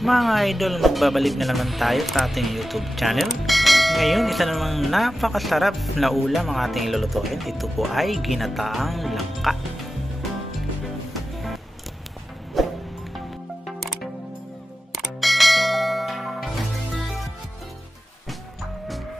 Mga idol, magbabalik na naman tayo sa ating YouTube channel. Ngayon, isa namang napakasarap na ulam ang ating ilulutuin. Ito po ay ginataang langka.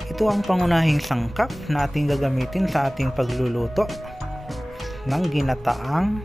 Ito ang pangunahing sangkap na ating gagamitin sa ating pagluluto ng ginataang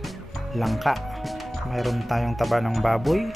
langka. Mayroon tayong taba ng baboy,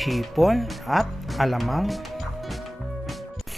sipon at alamang.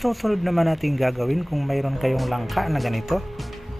Susunod naman natin gagawin kung mayroon kayong langka na ganito.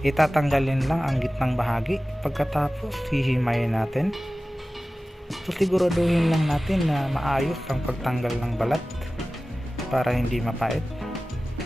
Itatanggalin lang ang gitnang bahagi. Pagkatapos hihimayin natin. So siguraduhin lang natin na maayos ang pagtanggal ng balat para hindi mapait.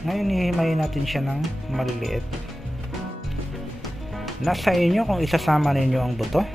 Ngayon hihimayin natin siya ng maliliit. Nasa inyo kung isasama ninyo ang buto.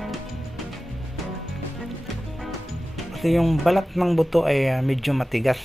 Yung balat ng buto ay uh, medyo matigas.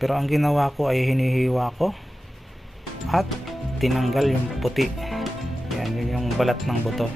Pero ang ginawa ko ay hinihiwa ko at tinanggal yung puti. Yan, yun yung balat ng buto.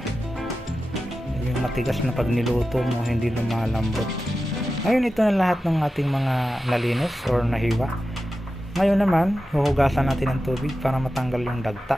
Yung matigas na pag niluto mo hindi lumalambot. Ngayon ito na lahat ng ating mga nalinis or nahiwa. Ngayon naman, huhugasan natin ng tubig para matanggal yung dagta.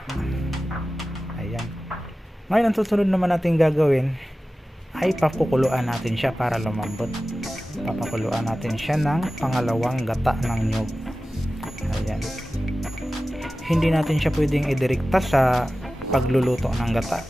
Ayan. Ngayon, ang susunod naman natin gagawin ay papakuluan natin siya para lumambot. Papakuluan natin siya ng pangalawang gata ng nyug. Ayan. Hindi natin siya pwedeng idirekta sa pagluluto ng gata.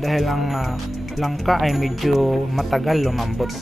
Dahil ang uh, langka ay medyo matagal lumambot.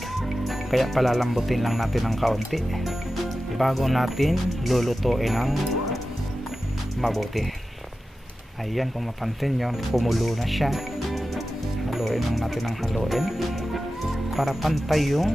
Kaya palalambutin lang natin ng kaunti bago natin lulutuin ng mabuti ayan kung mapansin nyo kumulo na siya haluin lang natin ng haluin para pantay yung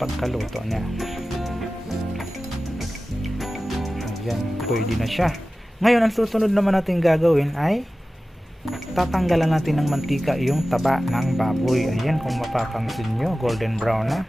pagkaluto niya ayan pwede na siya ngayon ang susunod naman natin gagawin ay tatanggalan natin ng mantika yung taba ng baboy ayan kung mapapansin nyo golden brown na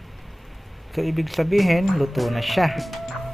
So, ibig sabihin, luto na siya.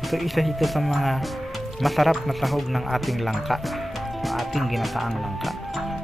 So, isa ito sa mga masarap na sahog ng ating langka. Ng ating ginataang langka.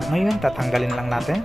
Ngayon, tatanggalin lang natin.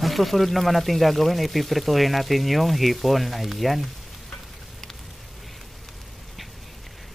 Ang susunod naman natin gagawin ay piprituhin natin yung hipon. Ayan.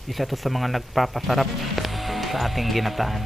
Isa to sa mga nagpapasarap sa ating ginataan.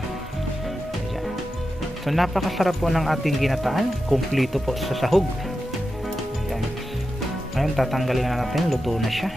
Ayan. So, napakasarap po ng ating ginataan. Kumplito po sa sahog. Ngayon, tatanggalin na natin. Luto na siya.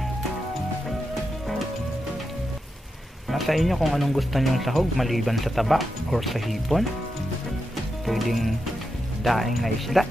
Nasa inyo kung anong gusto nyong sahog maliban sa taba or sa hipon. Pwedeng daing na isda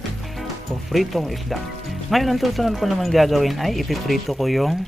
o fritong isda. Ngayon, ang susunod ko naman gagawin ay ipiprito ko yung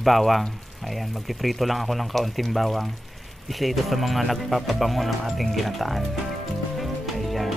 bawang. Ayan, magpiprito lang ako ng kaunting bawang. Isa ito sa mga nagpapabango ng ating ginataan. Ayan.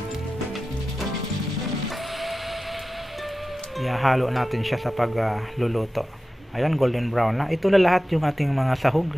ihahalo natin siya sa pagluluto uh, ayan golden brown na ito na lahat yung ating mga sahog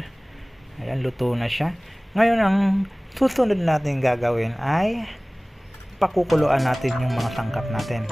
ayan luto na siya ngayon ang susunod natin gagawin ay pakukuluan natin yung mga sangkap natin.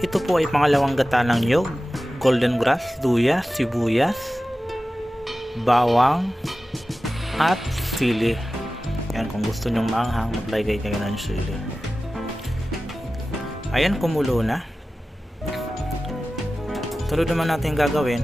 Ito po ay pangalawang gata ng nyog. Golden grass, luya, sibuyas bawang at sili. Yan kung gusto nyong maanghang maglagay kayo ng sili. Ayan kumulo na. Sunod naman natin gagawin,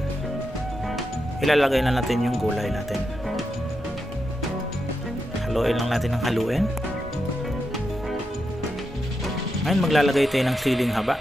ilalagay na natin yung gulay natin. Haluin lang natin ng haluin. Ngayon maglalagay tayo ng siling haba.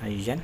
Ayan.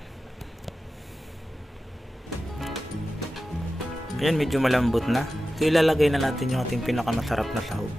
Ayan, medyo malambot na. So, ilalagay na natin yung ating pinakamasarap na sahog.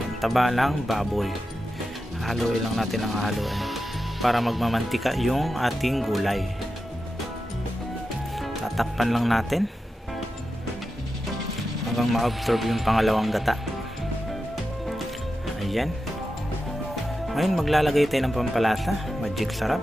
Ayan, taba ng baboy. Haluin lang natin ang haluin para magmamantika yung ating gulay tatakpan lang natin hanggang ma-absorb yung pangalawang gata ayan. Ngayon maglalagay tayo ng pampalasa magic sarap.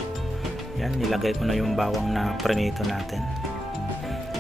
Yan nilagay ko na yung bawang na prenito natin.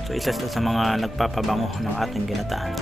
So isa sa mga nagpapabango ng ating ginataan.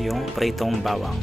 Yung pritong bawang.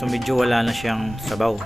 So medyo wala na siyang sabaw.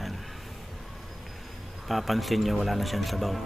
Ayan. papansin nyo wala na siyang sabaw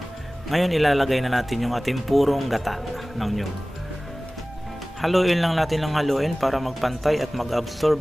ngayon ilalagay na natin yung ating purong gata ng nyog haluin lang natin ng haluin para magpantay at mag-absorb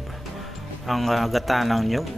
ang ah, gata ng nyug.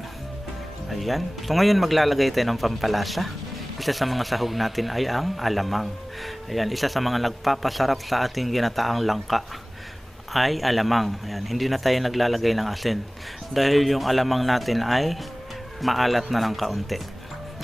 Ayan. So ngayon maglalagay tayo ng pampalasa. Isa sa mga sahog natin ay ang alamang. Ayan, isa sa mga nagpapasarap sa ating ginataang langka ay alamang. Ayan, hindi na tayo naglalagay ng asin dahil yung alamang natin ay maalat na ng kaunti.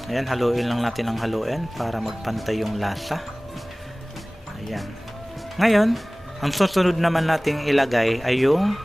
Ayan, haluin lang natin ang haluin para magpantay yung lasa. Ayan. Ngayon, ang susunod naman nating ilagay ay yung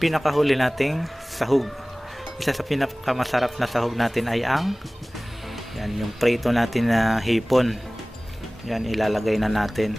pinakahuli nating sahog. Isa sa pinakamasarap na sahog natin ay ang yan, yung prito natin na hipon. Yan, ilalagay na natin.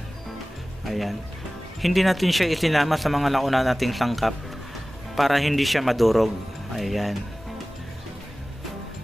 Ayan. Hindi natin siya isinama sa mga nauna nating sangkap para hindi siya madurog. Ayan.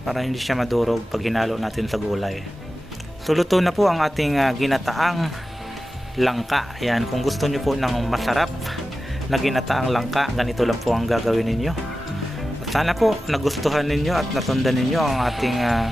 Para hindi siya madurog pag hinalo natin sa gulay. So, na po ang ating ah, ginataang langka. Ayan, kung gusto nyo po ng masarap na ginataang langka, ganito lang po ang gagawin ninyo. Sana po nagustuhan ninyo at natundan ninyo ang ating ah,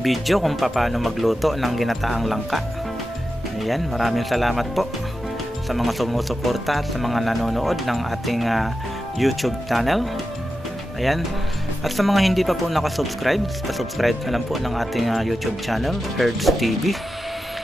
video kung paano magluto ng ginataang langka. Ayan, maraming salamat po sa mga sumusuporta at sa mga nanonood ng ating ah, YouTube channel. Ayan. At sa mga hindi pa po nakasubscribe, pa-subscribe na lang po ng ating ah, YouTube channel, Herds TV.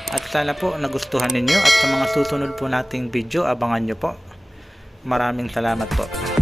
At sana po nagustuhan ninyo at sa mga susunod po nating video, abangan nyo po. Maraming salamat po.